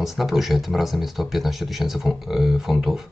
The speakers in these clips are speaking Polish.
miesiąc na plusie. Tym razem jest to 15 tysięcy y, funtów.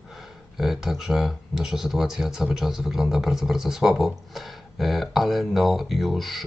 Y, Także nasza sytuacja cały czas wygląda bardzo, bardzo słabo, Y, ale no już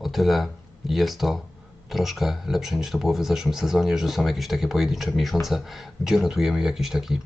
o tyle jest to troszkę lepsze niż to było w zeszłym sezonie, że są jakieś takie pojedyncze miesiące, gdzie notujemy jakiś taki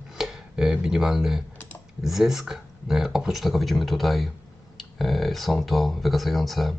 minimalny zysk. Oprócz tego widzimy tutaj E, Są to wygasające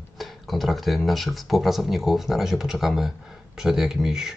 kontrakty naszych współpracowników. Na razie poczekamy przed jakimiś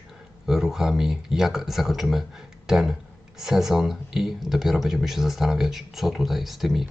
ruchami, jak zakończymy ten sezon i dopiero będziemy się zastanawiać, co tutaj z tymi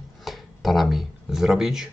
panami zrobić.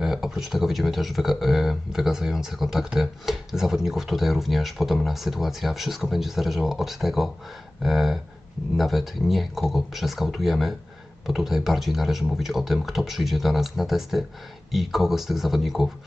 E, Oprócz tego widzimy też wyga e, kontakty zawodników. Tutaj również podobna sytuacja. Wszystko będzie zależało od tego, e, nawet nie kogo przeskautujemy, bo tutaj bardziej należy mówić o tym, kto przyjdzie do nas na testy i kogo z tych zawodników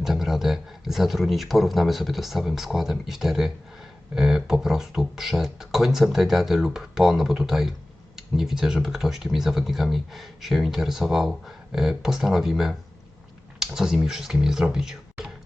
damy radę zatrudnić. Porównamy sobie to z całym składem i wtedy po prostu przed końcem tej daty lub po, no bo tutaj nie widzę, żeby ktoś tymi zawodnikami się interesował, e, postanowimy, co z nimi wszystkimi zrobić.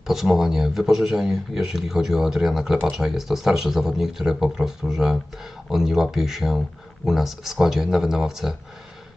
Podsumowanie wypożyczeń. Jeżeli chodzi o Adriana Klepacza, jest to starszy zawodnik, który po prostu, że on nie łapie się u nas w składzie, nawet na ławce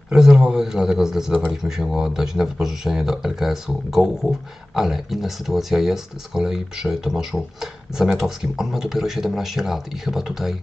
rezerwowych, dlatego zdecydowaliśmy się oddać na wypożyczenie do LKS-u Gołuchów, ale inna sytuacja jest z kolei przy Tomaszu Zamiatowskim. On ma dopiero 17 lat i chyba tutaj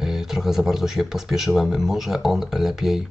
y, trochę za bardzo się pospieszyłem. Może on lepiej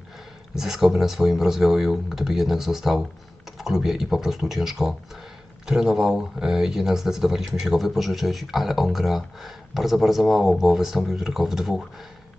zyskałby na swoim rozwoju, gdyby jednak został w klubie i po prostu ciężko trenował. E, Jednak zdecydowaliśmy się go wypożyczyć, ale on gra bardzo, bardzo mało, bo wystąpił tylko w dwóch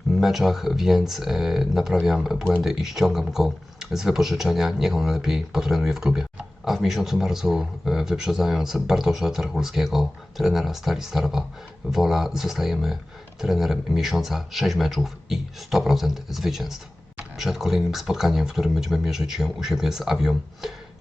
meczach, więc e, naprawiam błędy i ściągam go z wypożyczenia. Niech on lepiej potrenuje w klubie. A w miesiącu marcu, e, wyprzedzając Bartosza Tarchulskiego, trenera Stali Starowa Wola, zostajemy trenerem miesiąca 6 meczów i 100% zwycięstw. Przed kolejnym spotkaniem, w którym będziemy mierzyć się u siebie z Awią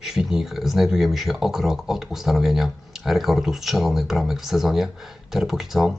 Świdnik, znajdujemy się o krok od ustanowienia rekordu strzelonych bramek w sezonie. Ter póki co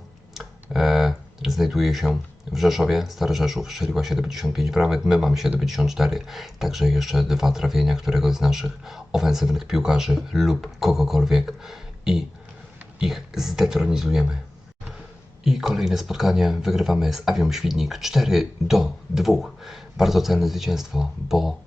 e, znajduje się w Rzeszowie. Stary Rzeszów strzeliła 75 bramek, my mamy 74, także jeszcze dwa trafienia któregoś z naszych ofensywnych piłkarzy lub kogokolwiek i ich zdetronizujemy. I kolejne spotkanie wygrywamy z Awią Świdnik 4 do 2. Bardzo cenne zwycięstwo, bo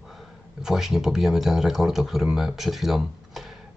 właśnie pobijamy ten rekord, o którym przed chwilą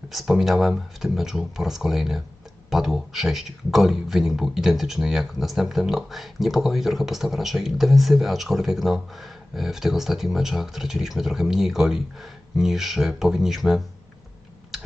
wspominałem. W tym meczu po raz kolejny padło 6 goli. Wynik był identyczny jak w następnym. No, niepokoi trochę postawa naszej defensywy, aczkolwiek no, e, w tych ostatnich meczach traciliśmy trochę mniej goli niż e, powinniśmy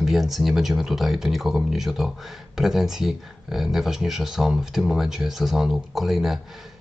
więc nie będziemy tutaj do nikogo mieć o to pretensji. E, Najważniejsze są w tym momencie sezonu kolejne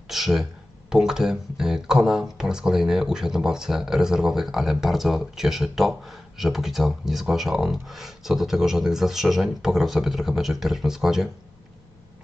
trzy punkty. E, Kona po raz kolejny usiadł na ławce rezerwowych, ale bardzo cieszy to, że póki co nie zgłasza on co do tego żadnych zastrzeżeń. Pograł sobie trochę meczy w pierwszym składzie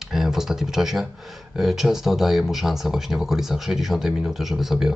e, w ostatnim czasie. E, Często daje mu szansę właśnie w okolicach 60 minuty, żeby sobie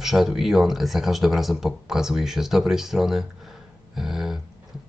wszedł i on za każdym razem pokazuje się z dobrej strony.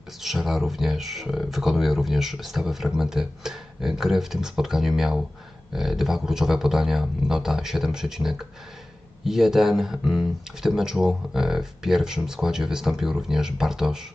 Strzela również, wykonuje również stałe fragmenty gry. W tym spotkaniu miał dwa kluczowe podania, nota 7,1. Mm, W tym meczu e, w pierwszym składzie wystąpił również Bartosz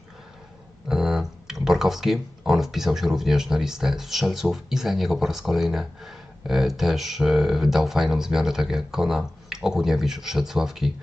e, Borkowski. On wpisał się również na listę strzelców i za niego po raz kolejny e, też e, dał fajną zmianę, tak jak Kona. Okuniewicz wszedł z ławki,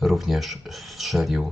również strzelił e,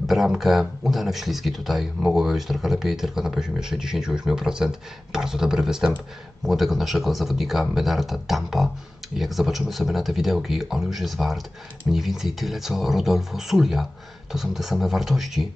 bramkę. Udane wślizgi tutaj mogłoby być trochę lepiej, tylko na poziomie 68%. Bardzo dobry występ młodego naszego zawodnika Menarta Dampa. Jak zobaczymy sobie na te widełki, on już jest wart mniej więcej tyle co Rodolfo Sulia. To są te same wartości,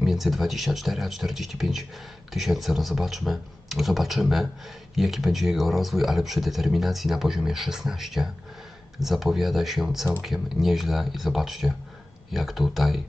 między 24 a 45 tysięcy. No zobaczmy, zobaczymy jaki będzie jego rozwój, ale przy determinacji na poziomie 16 zapowiada się całkiem nieźle i zobaczcie jak tutaj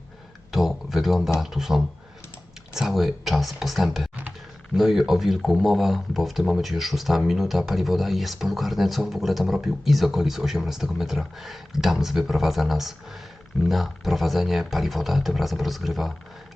to wygląda. Tu są cały czas postępy. No i o wilku mowa, bo w tym momencie już szósta minuta, paliwoda jest polu karne, co w ogóle tam robił i z okolic 18 metra Dams wyprowadza nas na prowadzenie, paliwoda tym razem rozgrywa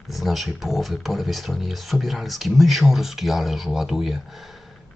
z naszej połowy, po lewej stronie jest Sobieralski, Mysiorski, ależ ładuje,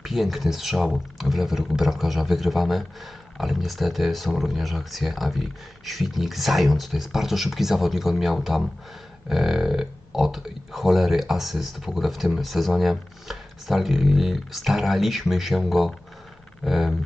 piękny strzał w lewy róg bramkarza, wygrywamy, ale niestety są również akcje Awi Świdnik, Zając, to jest bardzo szybki zawodnik, on miał tam e, od cholery asyst w ogóle w tym sezonie. Stali, staraliśmy się go em,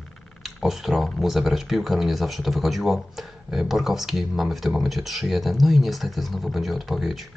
ostro mu zabrać piłkę, no nie zawsze to wychodziło. E, Borkowski mamy w tym momencie 3-1, no i niestety znowu będzie odpowiedź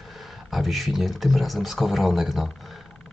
Awi Świniek, tym razem Skowronek, no.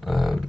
Em,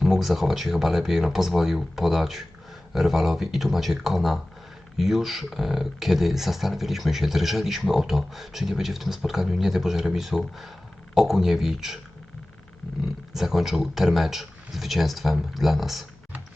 mógł zachować się chyba lepiej, no pozwolił podać rywalowi. I tu macie Kona. Już e, kiedy zastanawialiśmy się, drżeliśmy o to, czy nie będzie w tym spotkaniu nie Boże remisu, Okuniewicz mm, zakończył ten mecz zwycięstwem dla nas.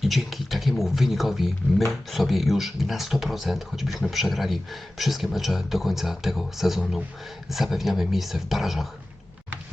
I dzięki takiemu wynikowi my sobie już na 100%, choćbyśmy przegrali wszystkie mecze do końca tego sezonu, zapewniamy miejsce w barażach.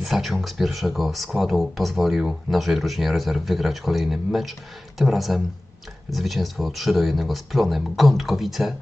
Zaciąg z pierwszego składu pozwolił naszej drużynie rezerw wygrać kolejny mecz. Tym razem zwycięstwo 3 do 1 z Plonem Gądkowice.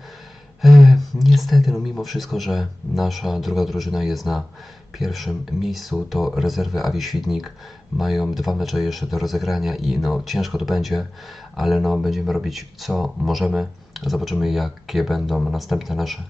E, niestety, no mimo wszystko, że nasza druga drużyna jest na pierwszym miejscu, to rezerwy Awi Świdnik mają dwa mecze jeszcze do rozegrania i no ciężko to będzie, ale no będziemy robić co możemy. Zobaczymy jakie będą następne nasze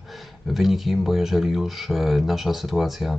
wyniki, bo jeżeli już e, nasza sytuacja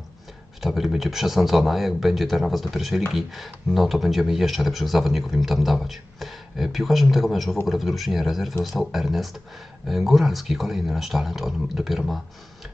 tabeli będzie przesądzona, jak będzie ten awans do pierwszej ligi, no to będziemy jeszcze lepszych zawodników im tam dawać. E, Piłkarzem tego meczu w ogóle w drużynie rezerw został Ernest e, Góralski, kolejny nasz talent. On dopiero ma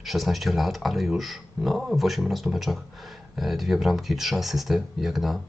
16 lat, ale już no, w 18 meczach e, dwie bramki, trzy asysty, jak na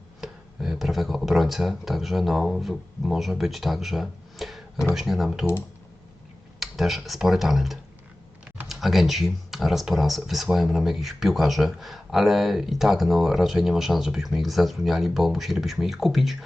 prawego obrońcę. Także no, może być tak, że rośnie nam tu też spory talent agenci raz po raz wysyłają nam jakichś piłkarzy, ale i tak no, raczej nie ma szans, żebyśmy ich zatrudniali, bo musielibyśmy ich kupić,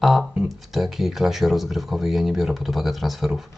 a w takiej klasie rozgrywkowej ja nie biorę pod uwagę transferów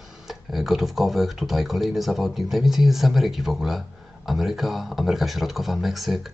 e, gotówkowych. Tutaj kolejny zawodnik, najwięcej jest z Ameryki w ogóle. Ameryka, Ameryka Środkowa, Meksyk,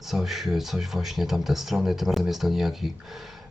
coś, coś właśnie tamte strony, tym razem jest to niejaki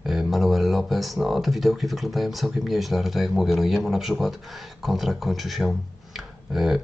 e, Manuel Lopez. No, te widełki wyglądają całkiem nieźle, ale tak jak mówię, no jemu na przykład kontrakt kończy się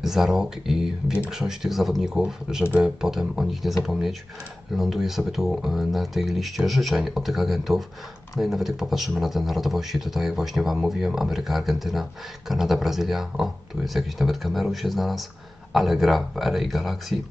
za rok i większość tych zawodników, żeby potem o nich nie zapomnieć, ląduje sobie tu e, na tej liście życzeń od tych agentów. No i nawet jak popatrzymy na te narodowości, to tak jak właśnie Wam mówiłem, Ameryka, Argentyna, Kanada, Brazylia, o, tu jest jakiś nawet Kamerun się znalazł, ale gra w LA Galaxy.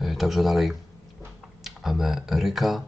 E, Także dalej Ameryka.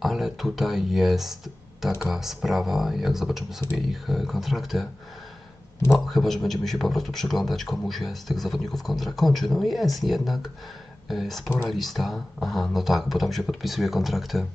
Ale tutaj jest taka sprawa, jak zobaczymy sobie ich kontrakty, no, chyba, że będziemy się po prostu przyglądać, komu się z tych zawodników kontrakt kończy. No jest jednak y, spora lista. Aha, no tak, bo tam się podpisuje kontrakty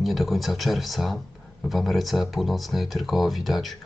nie do końca czerwca. W Ameryce Północnej tylko widać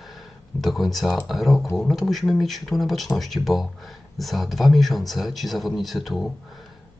do końca roku. No to musimy mieć tu na baczności, bo za dwa miesiące ci zawodnicy tu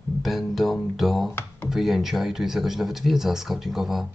będą do wyjęcia i tu jest jakaś nawet wiedza scoutingowa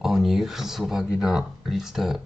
o nich z uwagi na listę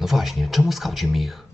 no właśnie, czemu skauci mi ich?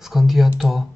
Skąd ja to?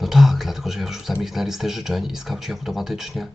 No tak, dlatego że ja wrzucam ich na listę życzeń i skauci automatycznie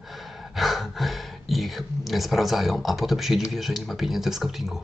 ich sprawdzają, a potem się dziwię, że nie ma pieniędzy w scoutingu.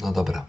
No dobra,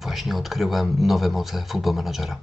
właśnie odkryłem nowe moce Football Managera.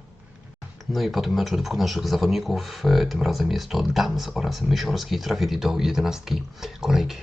No i po tym meczu dwóch naszych zawodników, e, tym razem jest to Dams oraz Mysiorski, trafili do jedenastki kolejki.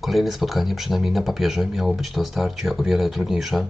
Kolejne spotkanie, przynajmniej na papierze, miało być to starcie o wiele trudniejsze,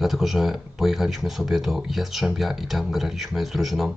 dlatego że pojechaliśmy sobie do Jastrzębia i tam graliśmy z drużyną,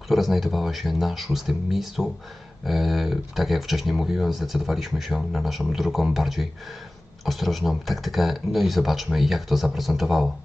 która znajdowała się na szóstym miejscu. E, tak jak wcześniej mówiłem, zdecydowaliśmy się na naszą drugą, bardziej ostrożną taktykę, no i zobaczmy, jak to zaprezentowało.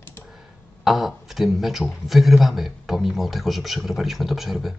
A w tym meczu wygrywamy, pomimo tego, że przegrywaliśmy do przerwy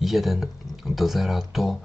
1 do 0, to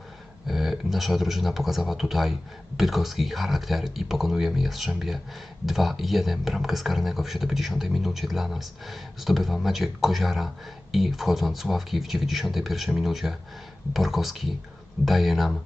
nasza drużyna pokazała tutaj bydgoski charakter i pokonujemy Jastrzębie 2-1. Bramkę z karnego w 70 minucie dla nas zdobywa Maciek Koziara i wchodząc z ławki w 91 minucie Borkowski daje nam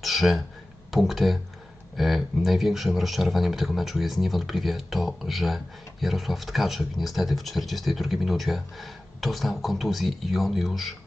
trzy punkty. E, Największym rozczarowaniem tego meczu jest niewątpliwie to, że Jarosław Tkaczyk niestety w 42 minucie doznał kontuzji i on już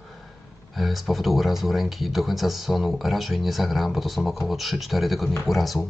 z powodu urazu ręki do końca sezonu raczej nie zagra, bo to są około 3-4 tygodnie urazu.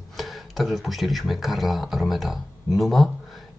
Także wpuściliśmy Karla Rometa Numa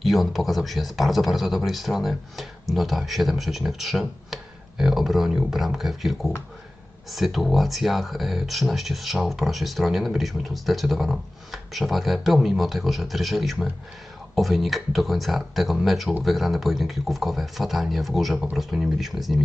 i on pokazał się z bardzo, bardzo dobrej strony. Nota 7,3. E, Obronił bramkę w kilku sytuacjach. E, 13 strzałów po naszej stronie. No, mieliśmy tu zdecydowaną przewagę, pomimo tego, że drżyliśmy o wynik do końca tego meczu. Wygrane pojedynki główkowe fatalnie w górze, po prostu nie mieliśmy z nimi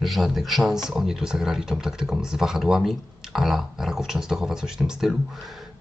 żadnych szans. Oni tu zagrali tą taktyką z wahadłami, ala Raków Częstochowa, coś w tym stylu.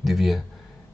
Dwie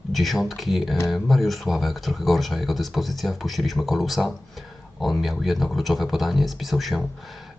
dziesiątki. E, Mariusz Sławek, trochę gorsza jego dyspozycja. Wpuściliśmy Kolusa. On miał jedno kluczowe podanie, spisał się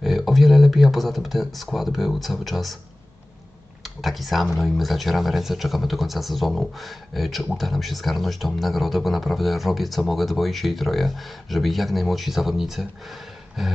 e, o wiele lepiej, a poza tym ten skład był cały czas taki sam, no i my zacieramy ręce, czekamy do końca sezonu, e, czy uda nam się zgarnąć tą nagrodę, bo naprawdę robię co mogę, dwoje się i troje, żeby jak najmłodsi zawodnicy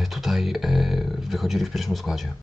tutaj e, wychodzili w pierwszym składzie.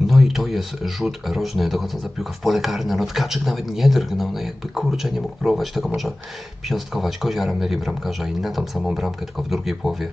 No i to jest rzut rożny, dochodząca piłka w pole karne. No Tkaczyk nawet nie drgnął, no jakby kurczę nie mógł próbować tego może piąstkować. Koziara myli bramkarza i na tą samą bramkę, tylko w drugiej połowie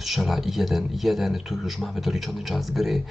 strzela jeden, jeden. Tu już mamy doliczony czas gry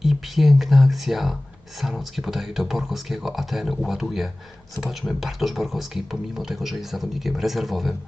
i piękna akcja. Sanocki podaje do Borkowskiego, a ten ładuje. Zobaczmy, Bartosz Borkowski, pomimo tego, że jest zawodnikiem rezerwowym,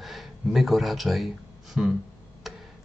my go raczej... Hmm,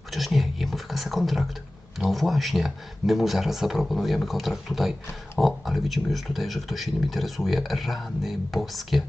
chociaż nie, jemu wykasa kontrakt. No właśnie, my mu zaraz zaproponujemy kontrakt tutaj. O, ale widzimy już tutaj, że ktoś się nim interesuje. Rany boskie.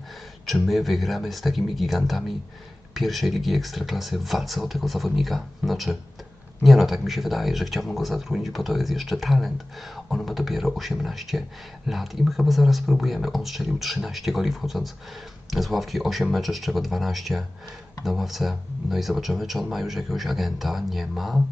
Czy my wygramy z takimi gigantami pierwszej ligi ekstraklasy w walce o tego zawodnika? Znaczy, nie no, tak mi się wydaje, że chciałbym go zatrudnić, bo to jest jeszcze talent. On ma dopiero 18 lat i my chyba zaraz spróbujemy. On strzelił 13 goli wchodząc z ławki 8 meczy, z czego 12 na ławce. No i zobaczymy, czy on ma już jakiegoś agenta. Nie ma.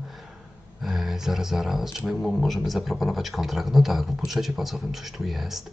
E, zaraz, zaraz. Czy my mu możemy zaproponować kontrakt? No tak, w budżecie płacowym coś tu jest.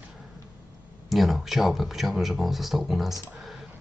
Nie no, chciałbym, chciałbym, żeby on został u nas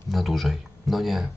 na dłużej. No nie.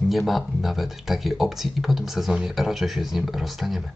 Nie ma nawet takiej opcji i po tym sezonie raczej się z nim rozstaniemy.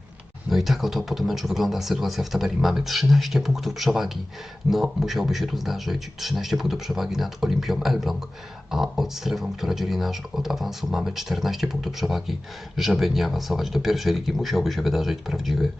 No i tak oto po tym meczu wygląda sytuacja w tabeli. Mamy 13 punktów przewagi. No, musiałby się tu zdarzyć 13 punktów przewagi nad Olimpią Elbląg, a od strefą, która dzieli nas od awansu, mamy 14 punktów przewagi. Żeby nie awansować do pierwszej ligi, musiałby się wydarzyć prawdziwy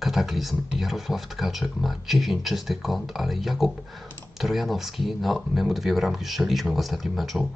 kataklizm. Jarosław Tkaczyk ma 10 czystych kąt, ale Jakub Trojanowski, no, my mu dwie bramki strzeliśmy w ostatnim meczu,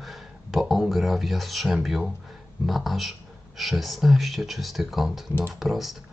bo on gra w Jastrzębiu, ma aż 16 czystych kąt. No wprost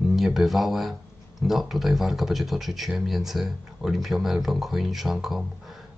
niebywałe. No, tutaj walka będzie toczyć się między Olimpią Melbourne, Chojniczanką,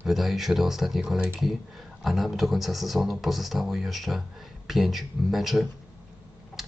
wydaje się do ostatniej kolejki, a nam do końca sezonu pozostało jeszcze 5 meczy.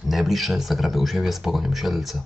Najbliższe zagramy u siebie z Pogonią Siedlce.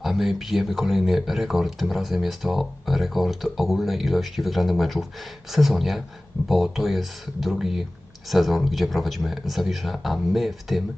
A my bijemy kolejny rekord. Tym razem jest to rekord ogólnej ilości wygranych meczów w sezonie, bo to jest drugi sezon, gdzie prowadzimy Zawiszę, a my w tym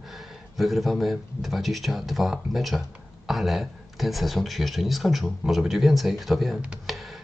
wygrywamy 22 mecze ale ten sezon się jeszcze nie skończył. Może będzie więcej, kto wie.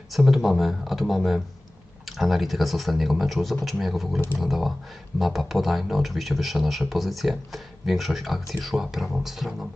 Co my tu mamy? A tu mamy analityka z ostatniego meczu. Zobaczymy, jak w ogóle wyglądała mapa podań. No, oczywiście wyższe nasze pozycje. Większość akcji szła prawą stroną.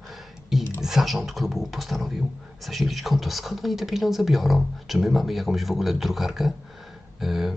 I zarząd klubu postanowił zasilić konto. Skąd oni te pieniądze biorą? Czy my mamy jakąś w ogóle drukarkę y,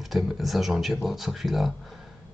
w tym zarządzie? Bo co chwila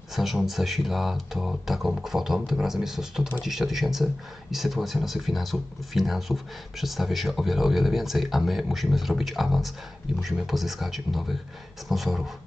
zarząd zasila to taką kwotą, tym razem jest to 120 tysięcy i sytuacja naszych finansów, finansów przedstawia się o wiele, o wiele więcej, a my musimy zrobić awans i musimy pozyskać nowych sponsorów.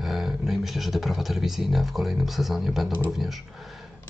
E, no i myślę, że te prawa telewizyjne w kolejnym sezonie będą również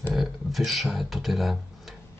e, wyższe, to tyle.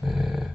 E,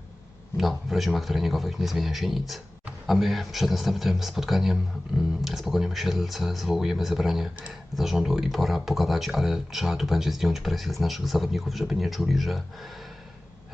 no, w reżimach treningowych nie zmienia się nic. A my przed następnym spotkaniem mm, z Pogonią Siedlce zwołujemy zebranie zarządu i pora pogadać, ale trzeba tu będzie zdjąć presję z naszych zawodników, żeby nie czuli, że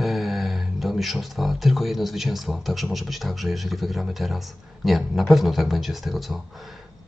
e, do mistrzostwa tylko jedno zwycięstwo. Także może być tak, że jeżeli wygramy teraz, nie, na pewno tak będzie z tego, co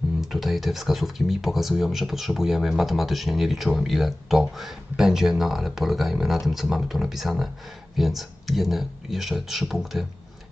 mm, tutaj te wskazówki mi pokazują, że potrzebujemy. Matematycznie nie liczyłem, ile to będzie, no ale polegajmy na tym, co mamy tu napisane. Więc jedne, jeszcze trzy punkty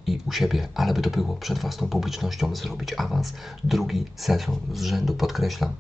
i u siebie, ale by to było przed własną publicznością zrobić awans. Drugi sezon z rzędu, podkreślam.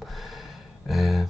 E,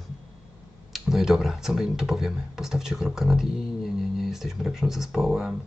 no i dobra, co my im tu powiemy? Postawcie kropkę nad i, nie, nie, nie, jesteśmy lepszym zespołem.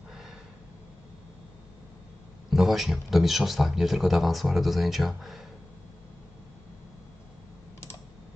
No właśnie, do mistrzostwa, nie tylko do awansu, ale do zajęcia.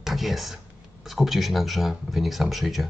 Tak jest. Skupcie się na grze, wynik sam przyjdzie.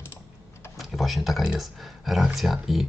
I właśnie taka jest reakcja i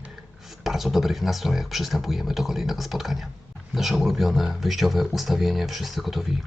bardzo dobrych nastrojach przystępujemy do kolejnego spotkania. Nasze ulubione wyjściowe ustawienie, wszyscy gotowi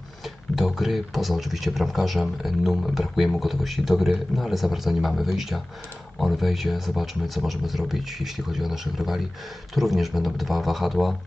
do gry, poza oczywiście bramkarzem. Num brakuje mu gotowości do gry, no ale za bardzo nie mamy wyjścia. On wejdzie, zobaczmy co możemy zrobić, jeśli chodzi o naszych rywali. Tu również będą dwa wahadła,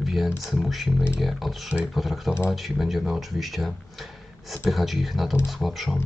więc musimy je ostrzej potraktować i będziemy oczywiście spychać ich na tą słabszą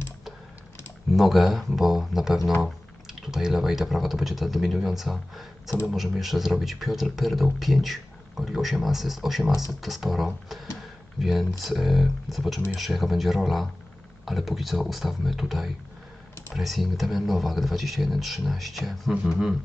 nogę, bo na pewno tutaj lewa i ta prawa to będzie ta dominująca co my możemy jeszcze zrobić? Piotr Pyrdał 5 goli, 8 asyst. 8 asyst to sporo, więc yy, zobaczymy jeszcze jaka będzie rola ale póki co ustawmy tutaj pressing Damian Nowak 21-13. Hmm, hmm, hmm.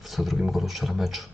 W co drugim golu strzela mecz.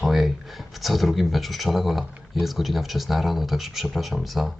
Ojej, w co drugim meczu strzela gola. Jest godzina wczesna rano, także przepraszam za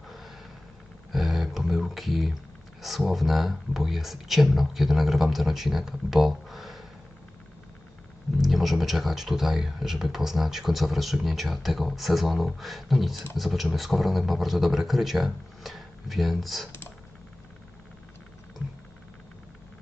e, pomyłki słowne, bo jest ciemno, kiedy nagrywam ten odcinek, bo nie możemy czekać tutaj, żeby poznać końcowe rozstrzygnięcia tego sezonu. No nic, zobaczymy. Skowronek ma bardzo dobre krycie, więc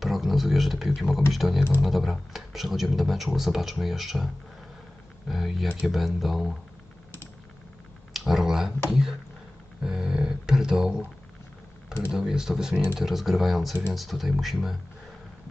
prognozuję, że te piłki mogą być do niego. No dobra, przechodzimy do meczu. Zobaczmy jeszcze, y, jakie będą role ich. Y, Perdoł. Perdoł jest to wysunięty rozgrywający, więc tutaj musimy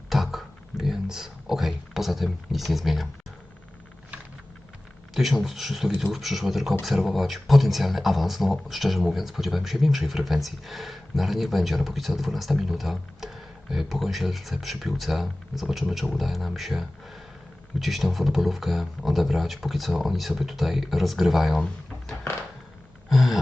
tak, więc okej, poza tym nic nie zmienia. 1300 widzów przyszło tylko obserwować potencjalny awans. No, szczerze mówiąc, spodziewałem się większej frekwencji. No ale niech będzie, no póki co 12 minuta. Yy, Po kąsielce przy piłce. Zobaczymy, czy uda nam się gdzieś tą futbolówkę odebrać. Póki co oni sobie tutaj rozgrywają.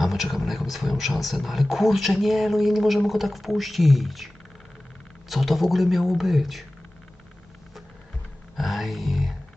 A my czekamy na jakąś swoją szansę. No ale kurczę, nie, no i nie możemy go tak wpuścić. Co to w ogóle miało być? Aj,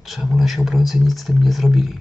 czemu nasi obrońcy nic z tym nie zrobili?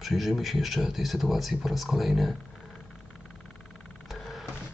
Przyjrzyjmy się jeszcze tej sytuacji po raz kolejny.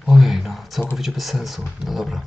Ojej, no, całkowicie bez sensu. No dobra.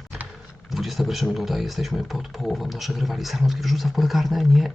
21 minuta, jesteśmy pod połową naszych rywali. Sanocki wrzuca w pole karne, nie.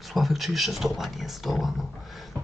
Sławek czy jeszcze zdoła? Nie, zdoła, no.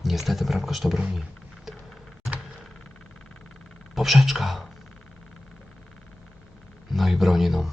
Niestety bramkarz to broni. Poprzeczka. No i broni, no.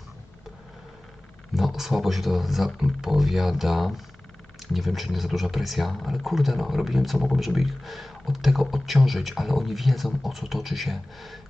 No, słabo się to zapowiada. Nie wiem, czy nie za duża presja, ale kurde, no, robiłem co mogłem, żeby ich od tego odciążyć, ale oni wiedzą, o co toczy się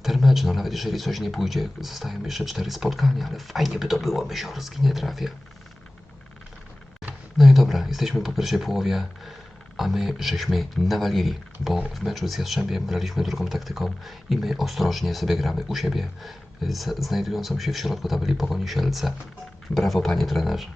ten mecz. No, nawet jeżeli coś nie pójdzie, zostają jeszcze cztery spotkania, ale fajnie by to było, Mysiorski nie trafię. No i dobra, jesteśmy po pierwszej połowie, a my żeśmy nawalili, bo w meczu z Jastrzębiem graliśmy drugą taktyką i my ostrożnie sobie gramy u siebie z znajdującą się w środku tabeli Pogoni Sielce. Brawo, panie trenerze.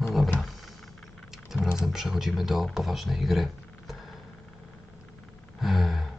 No dobra. Tym razem przechodzimy do poważnej gry. Ech.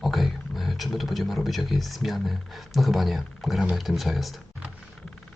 Okej, e, czy my tu będziemy robić jakieś zmiany? No chyba nie. Gramy tym, co jest.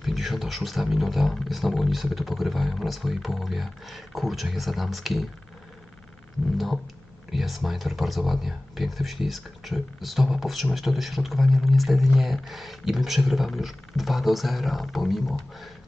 56 minuta. Znowu oni sobie tu pogrywają na swojej połowie. Kurczę, jest Adamski. No, jest Majter bardzo ładnie. Piękny wślizg. Czy zdoła powstrzymać to dośrodkowanie? No niestety nie. I my przegrywamy już 2 do 0, pomimo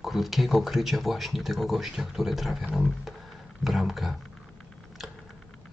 krótkiego krycia właśnie tego gościa, który trafia nam bramkę.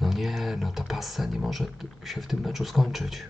No nie, no ta passa nie może się w tym meczu skończyć.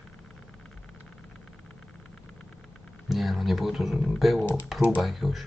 Nie, no nie było dużo. Było próba jakiegoś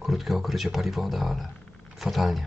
krótkiego krycia paliwoda, ale fatalnie.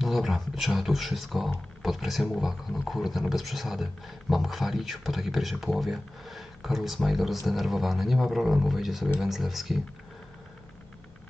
No dobra, trzeba tu wszystko pod presją uwag. No kurde, no bez przesady. Mam chwalić po takiej pierwszej połowie. Karol Smajdor zdenerwowany. Nie ma problemu, wejdzie sobie Wędzlewski.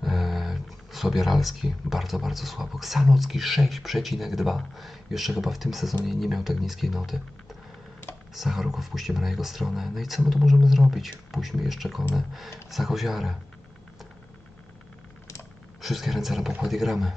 Eee, Sobieralski bardzo, bardzo słabo. Sanocki 6,2. Jeszcze chyba w tym sezonie nie miał tak niskiej noty. Sacharuków puścimy na jego stronę. No i co my tu możemy zrobić? Puśćmy jeszcze konę za. Wszystkie ręce na pokład i gramy.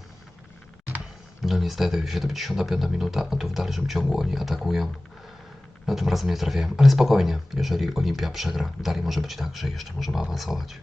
No niestety, 75 minuta, a tu w dalszym ciągu oni atakują. No tym razem nie trafiałem, ale spokojnie. Jeżeli Olimpia przegra, dalej może być tak, że jeszcze możemy awansować.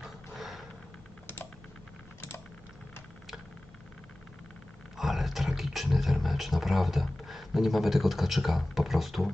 Ale tragiczny ten mecz, naprawdę. No nie mamy tego tkaczyka po prostu.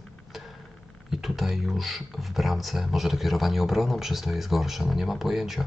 I tutaj już w bramce, może to kierowanie obroną przez to jest gorsze, no nie mam pojęcia.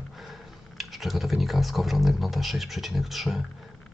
Z czego to wynika? Skowronek nota 6,3.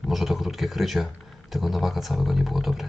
Może to krótkie krycie tego Nowaka całego nie było dobre.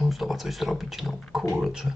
On zdoła coś zrobić? No kurczę.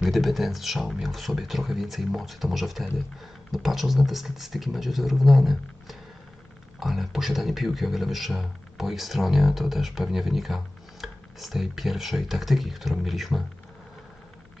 Gdyby ten strzał miał w sobie trochę więcej mocy, to może wtedy. No patrząc na te statystyki, będzie wyrównany. Ale posiadanie piłki o wiele wyższe po ich stronie, to też pewnie wynika z tej pierwszej taktyki, którą mieliśmy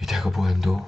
i tego błędu.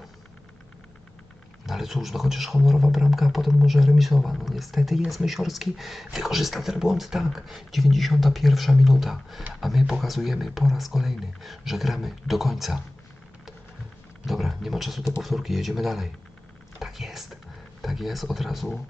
No ale cóż, no chociaż honorowa bramka, a potem może remisowa. No niestety jest Mysiorski. Wykorzysta ten błąd, tak. 91 minuta. A my pokazujemy po raz kolejny, że gramy do końca. Dobra, nie ma czasu do powtórki, jedziemy dalej. Tak jest. Tak jest, od razu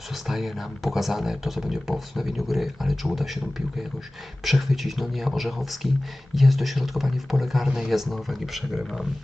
zostaje nam pokazane to, co będzie po wznowieniu gry, ale czy uda się tą piłkę jakoś przechwycić? No nie, Orzechowski jest dośrodkowanie w pole karne, jest Nowak i przegrywamy.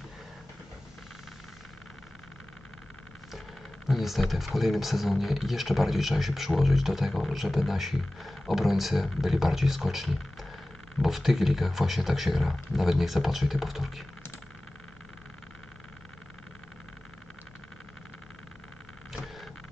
No niestety, w kolejnym sezonie jeszcze bardziej trzeba się przyłożyć do tego, żeby nasi obrońcy byli bardziej skoczni, bo w tych ligach właśnie tak się gra. Nawet nie chcę patrzeć tej powtórki.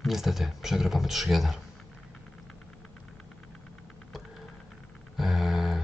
Niestety, przegrywamy 3-1. Eee...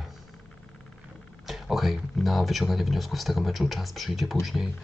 Okej, na wyciąganie wniosków z tego meczu czas przyjdzie później.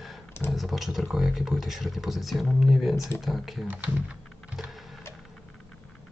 E, Zobaczę tylko, jakie były te średnie pozycje. No mniej więcej takie. hmm.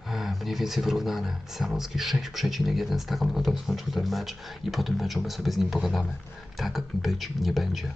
E, Mniej więcej wyrównane. Salonski 6,1 z taką minutą skończył ten mecz i po tym meczu my sobie z nim pogadamy. Tak być nie będzie.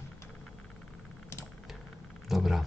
Dobra.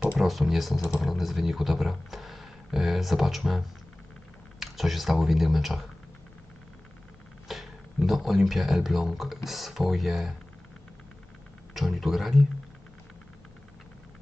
Po prostu nie jestem zadowolony z wyniku, dobra. E, Zobaczmy, co się stało w innych meczach. No, Olimpia Elbląg swoje. Czy oni tu grali?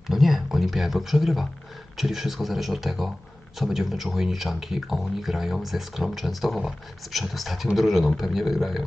No nie, Olimpia Elbląg przegrywa. Czyli wszystko zależy od tego, co będzie w meczu Chojniczanki. Oni grają ze Skrom Częstochowa. Z przedostatnią drużyną pewnie wygrają.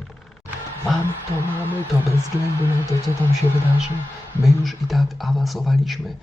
Mamy to, mamy to, bez względu na to, co tam się wydarzy. My już i tak awansowaliśmy.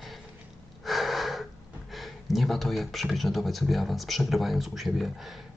Nie ma to jak przypieczętować sobie awans, przegrywając u siebie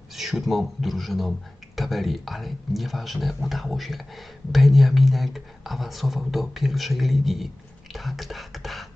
z siódmą drużyną tabeli, ale nieważne, udało się. Beniaminek awansował do pierwszej ligi. Tak, tak, tak.